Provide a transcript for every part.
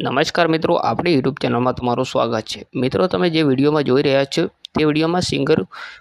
નમસ્કાર મિત્રો, આપણી યુટ્યુબ ચેનલમાં તમારું સ્વાગત છે. મિત્રો, તમે જે વિડીયોમાં જોઈ રહ્યા છો, તે વિડીયોમાં સિંગર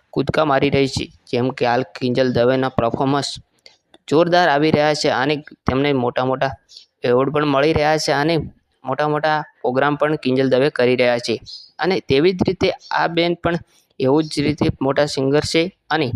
કૂદકા મારી રહી છે. જેમ કે હાલ કિંજલ દવેના પરફોર્મન્સ જોરદાર આવી રહ્યા છે અને તેમને મોટા મોટા એવોર્ડ પણ મળી રહ્યા છે અને મોટા મોટા પ્રોગ્રામ પણ કિંજલ દવે કરી રહ્યા છે. અને તેવી જ રીતે આ બેન પણ એવું જ રીતે મોટા સિંગર છે અને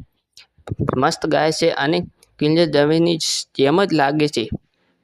મસ્ત ગાય છે અને કિંજલ દવેની જેમ જ લાગે છે.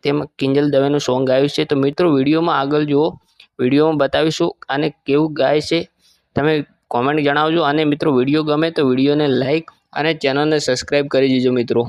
તેમ કિંજલ દવેનું સોંગ ગાયું છે. તો મિત્રો, વિડીયોમાં આગળ જુઓ. વિડીયોમાં બતાવીશું અને કેવું ગાય છે. તમે કોમેન્ટ જણાવજો. અને મિત્રો, વીડિયો ગમે તો વિડીયોને લાઈક અને ચેનલને સબસ્ક્રાઈબ કરી દેજો મિત્રો.